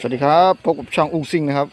สวัสดีครับพบกับช่องอุ้งซิงนะครับ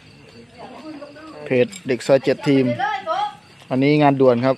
เพจเด็กซอยเจ็ดทีมวันนี้งานด่วนครับ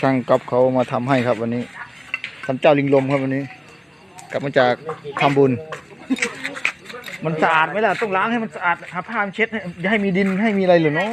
ช่างก๊อฟเขามาทำให้ครับ วันนี้สันเจ้าลิงลมครับวันนี้ กลับมาจากทำบุญ มันสะอาดไหมล่ะต้องล้างให้มันสะอาดหาผ้ามาเช็ดให้อย่าให้มีดินให้มีอะไรเหรอเนาะ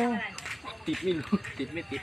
ติดไม่ติดไม่ติด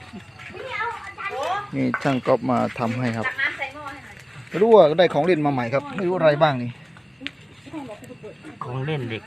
นี่ช่างก๊อฟมาทำให้ครับน้ำใส่หม้อให้หน่อยไม่รู้ว่าได้ของเล่นมาใหม่ครับ ไม่รู้อะไรบ้างนี่ ของเล่นเด็ก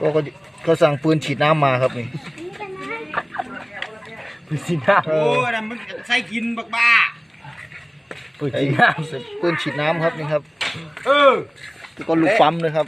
ก็ก็ก็สั่งปืนฉีดน้ำมาครับนี่ปืนสีหน้าเอโอ้อยนั่นมันใส่กินบักบ้าปืนไอ้สีหน้าปืนฉีดน้ำครับนี่ครับเออแล้วก็ลูกปั๊มเลยครับ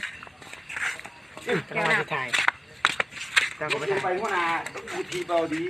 แก้วหน้าถ่ายแต่ก็ไปไปหัวหน้าต้องดูทีเบาดี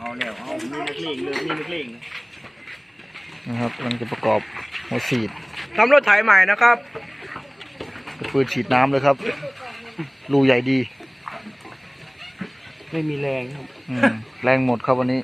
เอาแล้วเอามีนักเลงเลยมีนักเลงนะครับกำลังจะประกอบหัวฉีดทำรถไถใหม่นะครับ ปืนฉีดน้ำเลยครับ รูใหญ่ดี ไม่มีแรงครับอืมแรงหมดครับวันนี้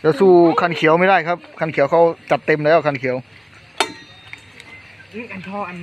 เดี๋ยวสู้คันเขียวไม่ได้ครับ คันเขียวเขาจัดเต็มแล้วคันเขียว อันทออัน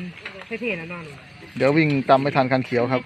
เท่ๆนะน้องเดี๋ยววิ่งตามไม่ทันคันเขียวครับ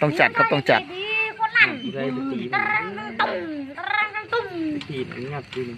ต้องจัดครับต้องจัดดีโคตรลั่นได้ไปตีตรังตุ้มตรังตุ้มตีมันงับจริง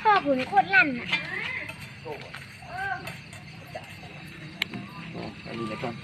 พ่อผุนโคตรลั่นอะ อันนี้แล้วกัน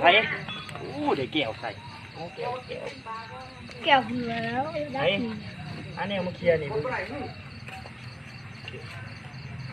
ใส่โอ้เดี๋ยวแก้วใส่แก้วหัวแล้วได้อันนี้มาเคลียร์นี่ดู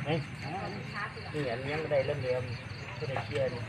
เฮ้ยนี่อันนี้ยังไม่ได้เริ่มเรียมไม่ได้เคลียร์นี่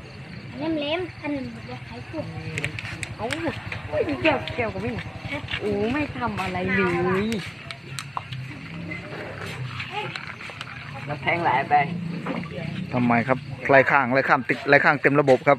เล่มเล่มอันหนึ่งบอกใครพูดเอ้าเฮ้ยแก้วแก้วก็ไม่โอ้ไม่ทำอะไรเลยน้ำแทงหลายไปทำไมครับ ไล่ข้างไล่ข้ามติดไล่ข้างเต็มระบบครับ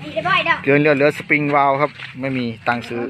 อันนี้ก็ได้ดอกเหลือเหลือเหลือสปริงวาลวครับ ไม่มีตังค์ซื้อ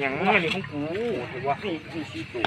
อย่างนี้ของกูถือว่านี่นี่ซีตู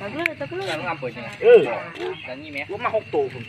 ตะเลือตะเลือเออแล้วนี่ไหมว่ามาหกตัวผม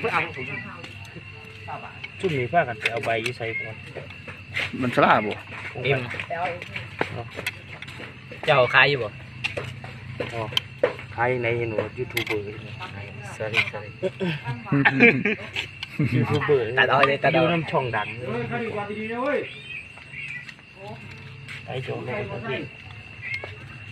ไม่เอาผมชุดนี้ป้ากันไปเอาใบยี่ใส่ก่อนมันสลาบบ่เอ็มเจ้าขายอยู่บ่ ขายในหนูยูทูบเบอร์สวัสดีสวัสดียูทูบเบอร์ตัดเอาเลยตัดเอาน้ำช่องดังไอ้โจ้เลย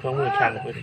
ของมือช่างเพิ่น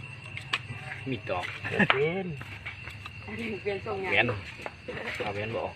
มีดอกเป็นเปลี่ยนทรงแหวนเอาแหวนบ่ออก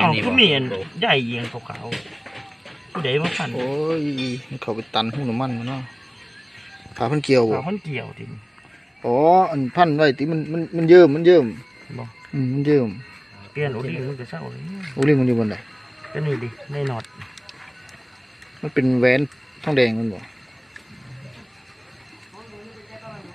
เอาก็มีอันใหญ่เอียงขาวๆผู้ใดมาสั่นโอ้ยเขาไปตันหุ้นน้ำมันมาเนาะขาพันเกี่ยวบ่ขาวคนเกี่ยวทีอ๋ออันพันไว้ที่มันมันมันเยิ่มมันเยิ่มบ่อืมมันเยิ่มเปลี่ยนโอลิมันก็เศร้าเลยโอ้ลิงมันอยู่บนไหนก็นี่ดิในนอดมันเป็นแหวนทองแดงมันบ่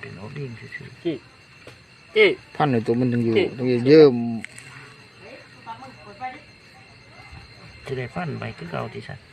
เป็นโอลิงซื่อๆจี้จี้พันในตัวมันยังอยู่เอ๊ะต้องเยิ่ม จะได้ฟันไปคือเก่าที่สัตว์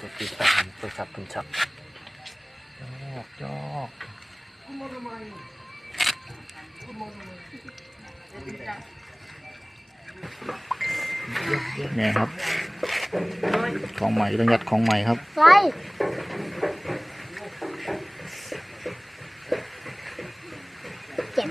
กดติดตามกดซับกดซับจอกจอกเนี่ยครับ ของใหม่ต้องยัดของใหม่ครับไฟเจ็บ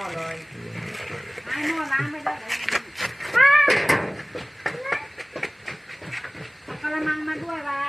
หายเลยฮะกระมังมาด้วยวะ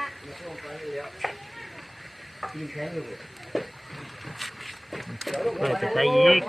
เปิดจะใช้อีก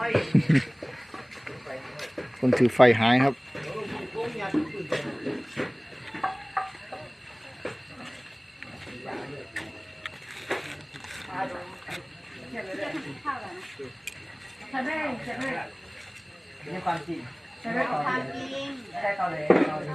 คนถือไฟหายครับ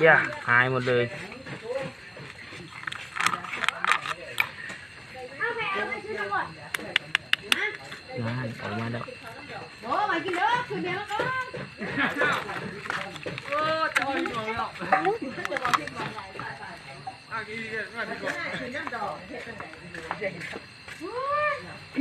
ย่าหายหมดเลยเอาไปเอาไปซื้อทั้งหมดนั่นออกมาแล้วโอ้มากินเด้อคือเดียวแล้วก็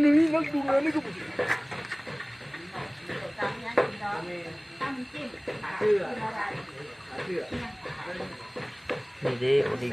นี่นักดูแลนี่ก็ นี่เด้โอดิง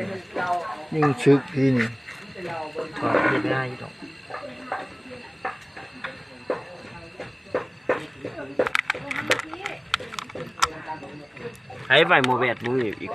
ยิ่งชึกที่นี่ก็เฮ็ดง่ายอยู่ดอกใช้ไฟโมเบตมึงอีก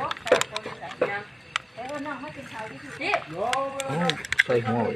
โอ้ใส่หัวไว้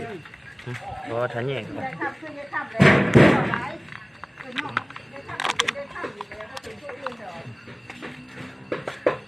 เพราะว่าทันแย่ง กัน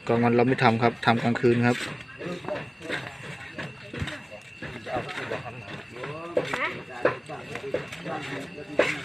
กลางวันเราไม่ทำครับทำกลางคืนครับ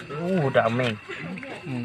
โอ้ดาวแม่งอืม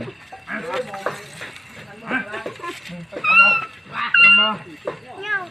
เงี้ยว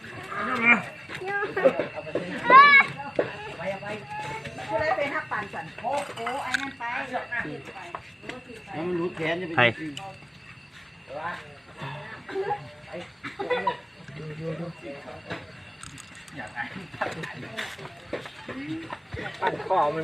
เงี้ย วแล้วมันรู้แขนจะไป ไผ่ ปั้นข้อมัน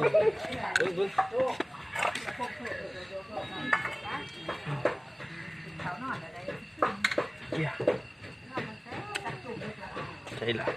ใช่ละ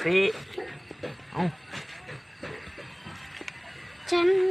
ฟี ฉัน นี่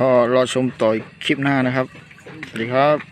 ก็รอชมต่อคลิปหน้านะครับ สวัสดีครับ